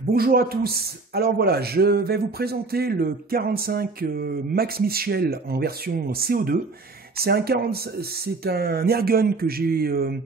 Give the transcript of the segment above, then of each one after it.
Bonjour à tous. Alors voilà, je vais vous présenter le 45 euh, Max Michel en version CO2. C'est un, 40, c'est un airgun que j'ai euh,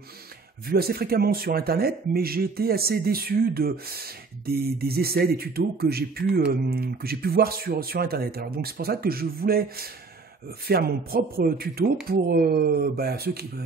vu assez fréquemment sur internet, mais j'ai été assez déçu de, des, essais, des tutos que j'ai pu, euh, voir sur, internet. Alors donc c'est pour ça que je voulais faire mon propre tuto bah,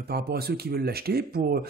par rapport à ceux qui veulent l'acheter, pour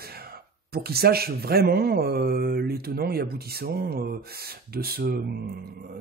pour qu'ils sachent vraiment euh, les tenants et aboutissants euh, de ce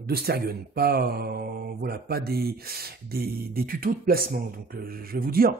de. Pas euh, voilà, pas des, des, tutos de placement. Donc je vais vous dire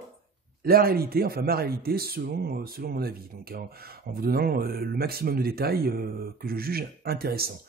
la réalité, enfin ma réalité selon selon mon avis. Donc en, vous donnant le maximum de détails que je juge intéressant.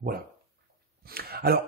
Voilà. Alors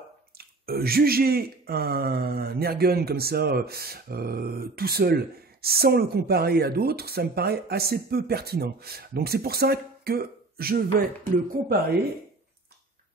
juger un airgun comme ça tout seul sans le comparer à d'autres, ça me paraît assez peu pertinent. Donc c'est pour ça que je vais le comparer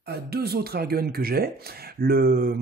à deux autres airguns que j'ai, le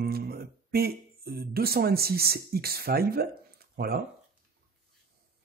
P226X5, voilà,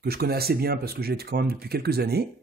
que je connais assez bien parce que j'ai quand même depuis quelques années,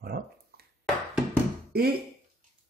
voilà, et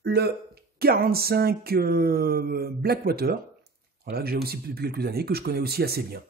le 45 euh, Blackwater, voilà, que j'ai aussi depuis quelques années, que je connais aussi assez bien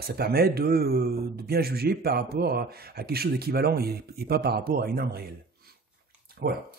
ça permet de, bien juger par rapport à, quelque chose d'équivalent et, pas par rapport à une arme réelle. Voilà.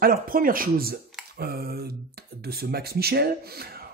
Alors, première chose euh, de ce Max Michel,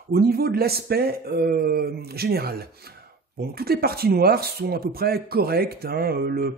au niveau de l'aspect euh, général. Bon, toutes les parties noires sont à peu près correctes. Hein, euh,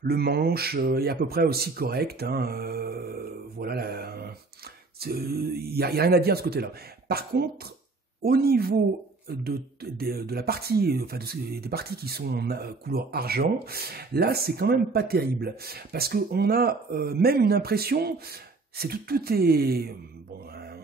le, manche est à peu près aussi correct. Hein, voilà, il n'y a, a rien à dire de ce côté-là. Par contre, au niveau de, la partie, enfin des parties qui sont en couleur argent, là c'est quand même pas terrible. Parce qu'on a euh, même une impression, c'est tout, tout est bon,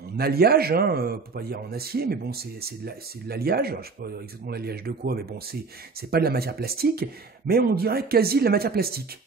en alliage, hein, on peut pas dire en acier, mais bon c'est de l'alliage, je sais pas exactement l'alliage de quoi, mais bon c'est pas de la matière plastique, mais on dirait quasi de la matière plastique.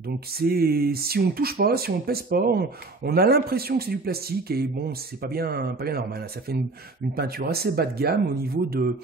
Donc c'est si on touche pas, si on pèse pas, on, a l'impression que c'est du plastique et bon c'est pas bien pas bien normal. Hein. Ça fait une, peinture assez bas de gamme au niveau de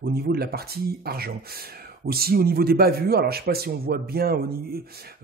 au niveau de la partie argent. Aussi au niveau des bavures, alors je sais pas si on voit bien au,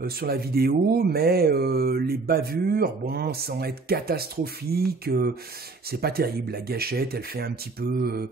euh, sur la vidéo, mais euh, les bavures, bon, sans être catastrophique, euh, c'est pas terrible. La gâchette, elle fait un petit peu euh,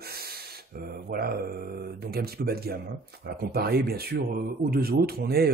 voilà, euh, donc un petit peu bas de gamme. Hein. comparé bien sûr euh, aux deux autres, on est,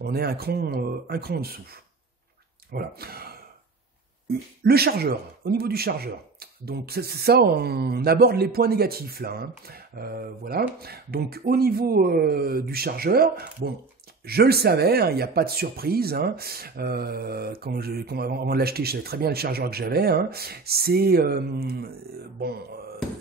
on est un, cran, un en dessous. Voilà. Le chargeur, au niveau du chargeur. Donc ça, on aborde les points négatifs là. Hein. voilà. Donc au niveau du chargeur, bon, je le savais, hein, il n'y a pas de surprise. quand je, avant de l'acheter, je savais très bien le chargeur que j'avais. C'est bon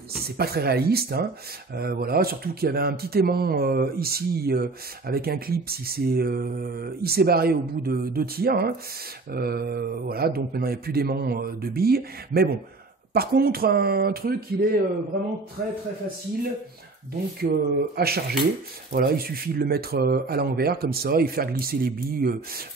c'est pas très réaliste, hein. euh, voilà. Surtout qu'il y avait un petit aimant euh, ici euh, avec un clip, il s'est il s'est barré au bout de deux tirs, hein. voilà. Donc maintenant il n'y a plus d'aimant de billes, mais bon. Par contre, un truc, il est vraiment très très facile donc euh, à charger. Voilà, il suffit de le mettre euh, à l'envers comme ça et faire glisser les billes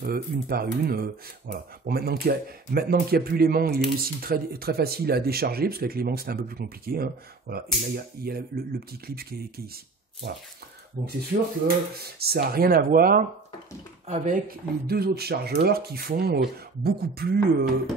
euh, une par une. voilà. Bon, maintenant qu'il y a n'y a plus l'aimant, il est aussi très très facile à décharger parce qu'avec l'aimant c'est un peu plus compliqué. Hein. Voilà. Et là il y a, le, petit clip qui est, ici. Voilà. Donc c'est sûr que ça n'a rien à voir avec les deux autres chargeurs qui font beaucoup plus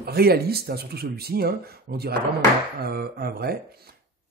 réalistes, hein, surtout celui-ci. Hein. on dirait vraiment un, un vrai.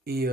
Et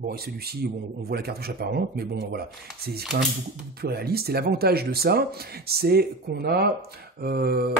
Bon, et celui-ci, on voit la cartouche apparente, mais bon, voilà, c'est quand même beaucoup, plus réaliste. Et l'avantage de ça, c'est qu'on a euh,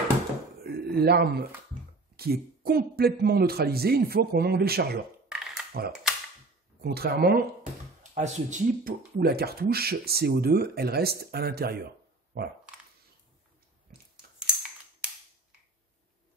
l'arme qui est complètement neutralisée une fois qu'on a enlevé le chargeur. Voilà. Contrairement à ce type où la cartouche CO2, elle reste à l'intérieur. Voilà.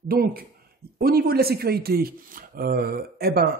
Donc, au niveau de la sécurité, euh, eh ben,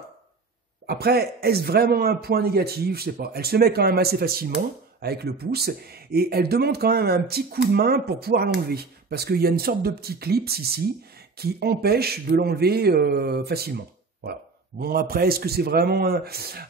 après, est-ce vraiment un point négatif? Je sais pas. Elle se met quand même assez facilement avec le pouce et elle demande quand même un petit coup de main pour pouvoir l'enlever parce qu'il y a une sorte de petit clip ici qui empêche de l'enlever euh, facilement. Voilà. Bon après, est-ce que c'est vraiment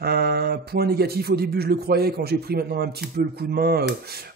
un, point négatif? Au début, je le croyais. Quand j'ai pris maintenant un petit peu le coup de main, euh,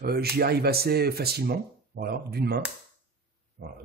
euh, j'y arrive assez facilement. Voilà, d'une main.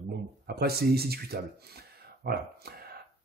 Bon, après c'est discutable. Voilà.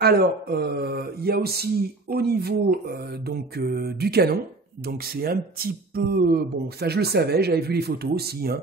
Alors, euh, il y a aussi au niveau euh, donc euh, du canon, donc c'est un petit peu bon, ça je le savais, j'avais vu les photos aussi. Hein.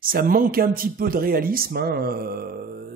Ça manque un petit peu de réalisme, hein,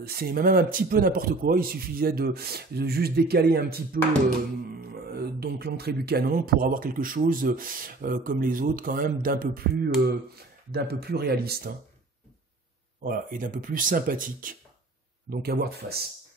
c'est même un petit peu n'importe quoi. Il suffisait de, juste décaler un petit peu donc l'entrée du canon pour avoir quelque chose comme les autres quand même d'un peu plus réaliste. Hein. Voilà, et d'un peu plus sympathique. Donc à voir de face.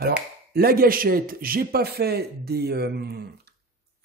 Alors, la gâchette, j'ai pas fait des. Euh,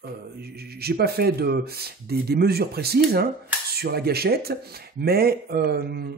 euh, pas fait de, des, mesures précises hein, sur la gâchette, mais euh,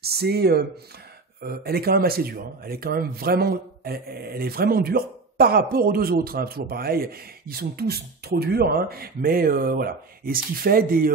c'est, elle est quand même assez dure. Hein. Elle est quand même vraiment, elle, est vraiment dure par rapport aux deux autres. Hein. Toujours pareil, ils sont tous trop durs, mais voilà. Et ce qui fait des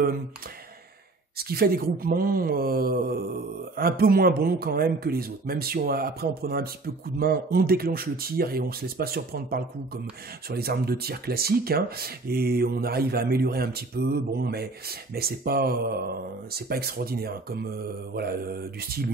ce qui fait des groupements euh, un peu moins bons quand même que les autres. Même si on, après, en prenant un petit peu coup de main, on déclenche le tir et on se laisse pas surprendre par le coup comme sur les armes de tir classiques. Hein, et on arrive à améliorer un petit peu. Bon, mais mais c'est pas euh, extraordinaire. Hein, comme euh, voilà du style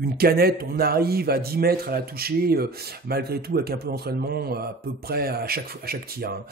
une, canette, on arrive à 10 mètres à la toucher malgré tout avec un peu d'entraînement à peu près à chaque tir. Hein.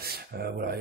voilà,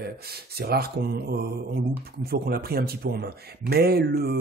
c'est rare qu'on on loupe une fois qu'on l'a pris un petit peu en main. Mais le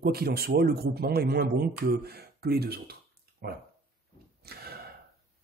quoi qu'il en soit, le groupement est moins bon que, les deux autres. Voilà.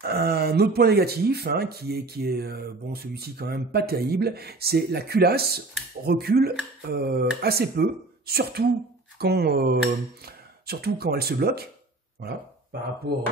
Un autre point négatif, hein, qui est, qui est euh, bon, celui-ci quand même pas terrible, c'est la culasse recule euh, assez peu, surtout quand, euh, surtout quand elle se bloque. Voilà. Par rapport,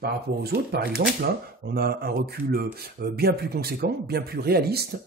par rapport aux autres, par exemple, hein, on a un recul bien plus conséquent, bien plus réaliste,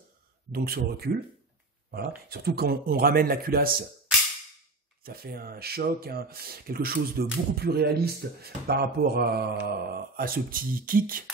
donc sur le recul. Voilà. Surtout quand on ramène la culasse ça fait un choc, quelque chose de beaucoup plus réaliste par rapport à, ce petit kick.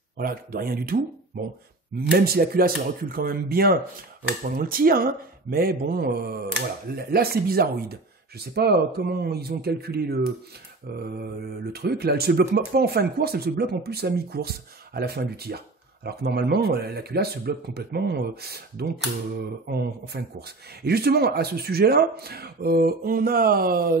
Voilà, de rien du tout. Bon, même si la culasse recule quand même bien euh, pendant le tir, hein, mais bon, euh, voilà, là c'est bizarroïde. Je ne sais pas comment ils ont calculé le, euh, le truc. Là, elle se bloque pas en fin de course, elle se bloque en plus à mi-course, à la fin du tir. Alors que normalement, la culasse se bloque complètement euh, donc euh, en, fin de course. Et justement, à ce sujet-là, euh, on a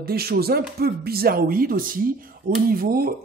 des choses un peu bizarroïdes aussi au niveau,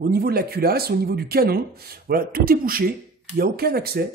au niveau de la culasse, au niveau du canon. Voilà, tout est bouché, il n'y a aucun accès.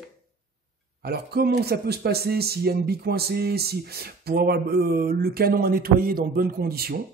Alors comment ça peut se passer s'il y a une bille coincée, si, pour avoir le canon à nettoyer dans de bonnes conditions?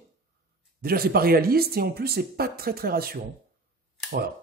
Déjà, c'est pas réaliste et en plus, c'est pas très très rassurant. Voilà.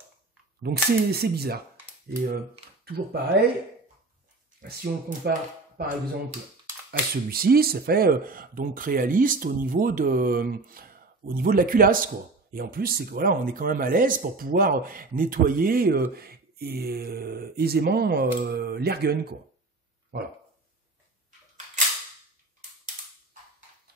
Donc c'est bizarre. Et euh, toujours pareil, si on compare par exemple à celui-ci, ça fait euh, donc réaliste au niveau de, au niveau de la culasse, quoi. Et en plus, c'est que voilà, on est quand même à l'aise pour pouvoir nettoyer euh, et, aisément l'airgun, quoi. Voilà.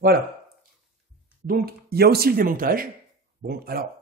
Voilà. Donc, il y a aussi le démontage. Bon, alors,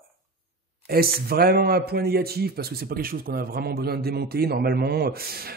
est-ce vraiment un point négatif? Parce que c'est pas quelque chose qu'on a vraiment besoin de démonter normalement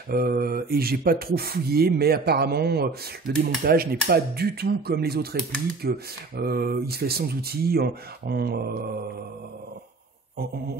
euh, et j'ai pas trop fouillé mais apparemment euh, le démontage n'est pas du tout comme les autres répliques. Euh, il se fait sans outils en,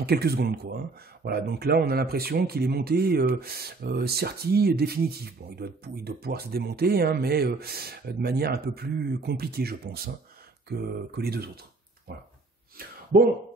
quelques secondes quoi hein. voilà donc là on a l'impression qu'il est monté certi définitif. Bon il doit, il doit pouvoir se démonter hein, mais de manière un peu plus compliquée je pense hein, que, que les deux autres. Voilà. Bon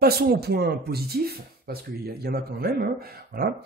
passons au point positif, parce qu'il y, en a quand même. Hein.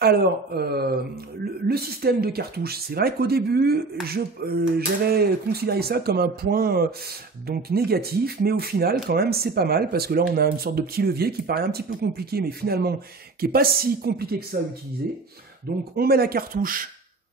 Alors, euh, le, système de cartouches, c'est vrai qu'au début, euh, j'avais considéré ça comme un point euh, donc négatif, mais au final, quand même, c'est pas mal, parce que là, on a une sorte de petit levier qui paraît un petit peu compliqué, mais finalement, qui est pas si compliqué que ça à utiliser. Donc, on met la cartouche,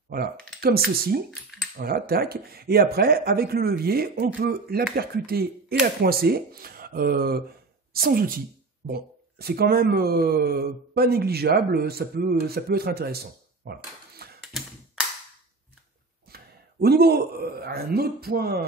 voilà, comme ceci, voilà, tac, et après, avec le levier, on peut la percuter et la coincer sans outils. Bon, c'est quand même euh, pas négligeable, ça peut, être intéressant. Voilà. Au niveau, euh, un autre point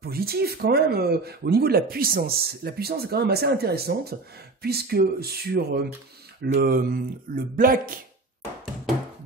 positif quand même, euh, au niveau de la puissance. La puissance est quand même assez intéressante, puisque sur le, le Black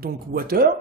donc Water,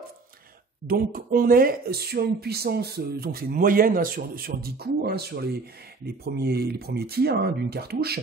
donc on est sur une puissance, donc c'est une moyenne hein, sur, sur 10 coups, hein, sur les, les premiers, les premiers tirs hein, d'une cartouche.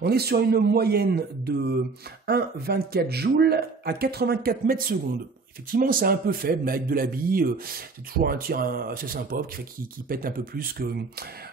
On est sur une moyenne de 1,24 joules à 84 mètres secondes. Effectivement, c'est un peu faible, avec de la bille, euh, c'est toujours un tir assez sympa, qui, fait, qui, pète un peu plus que,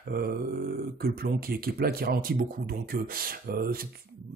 euh, le plomb qui est, qui plat, qui ralentit beaucoup. Donc, euh,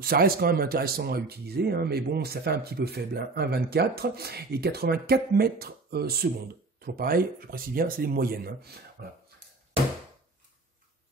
ça reste quand même intéressant à utiliser, hein, mais bon, ça fait un petit peu faible. 1,24 et 84 mètres secondes. Toujours pareil, je précise bien, c'est des moyennes. Hein. Voilà.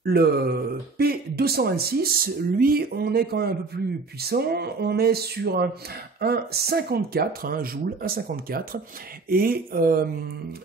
Le P226, lui, on est quand même un peu plus puissant. On est sur un, 54, un joule, 1,54, et, euh,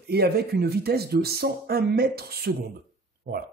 et avec une vitesse de 101 mètres seconde. Voilà.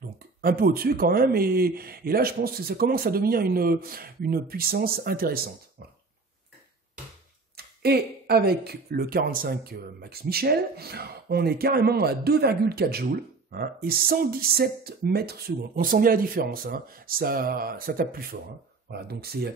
Donc un peu au-dessus quand même, et, là je pense que ça commence à devenir une, une puissance intéressante. Et avec le 45 euh, Max Michel, on est carrément à 2,4 joules, Hein, et 117 mètres secondes. On sent bien la différence, hein. ça, tape plus fort. Hein. Voilà, donc c'est,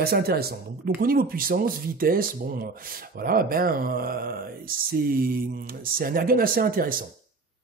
assez intéressant. Donc, au niveau puissance, vitesse, bon, voilà, ben euh, c'est, un ergon assez intéressant.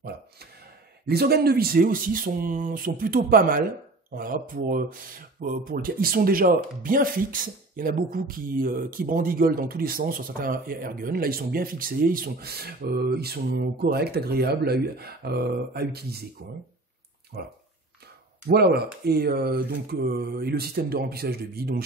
Voilà. Les organes de visée aussi sont plutôt pas mal. Voilà, pour, euh, pour le Ils sont déjà bien fixes. Il y en a beaucoup qui, euh, qui brandigolent dans tous les sens sur certains airguns. Là, ils sont bien fixés, ils sont, euh, ils sont corrects, agréables à, à utiliser. Quoi. Voilà. Voilà, voilà. Et donc, et le système de remplissage de billes, dont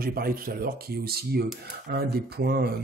j'ai parlé tout à l'heure, qui est aussi un des points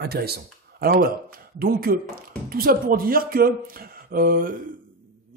intéressants. Alors voilà. Donc, tout ça pour dire que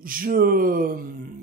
je,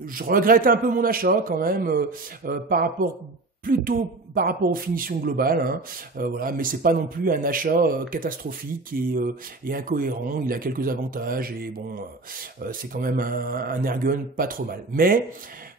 je regrette un peu mon achat quand même euh, euh, par rapport plutôt par rapport aux finitions globales, hein. euh, voilà, mais c'est pas non plus un achat catastrophique et, et, incohérent. Il a quelques avantages et bon, c'est quand même un, un pas trop mal. Mais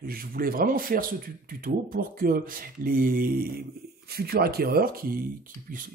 je voulais vraiment faire ce tuto pour que les futurs acquéreurs qui,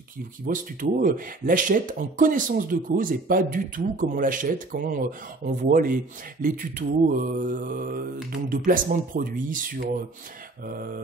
qui, voient ce tuto euh, l'achètent en connaissance de cause et pas du tout comme on l'achète quand euh, on voit les, les tutos euh, donc de placement de produits sur,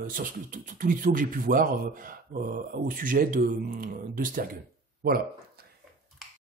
sur tous les tutos que j'ai pu voir au sujet de, de Stergun. Voilà.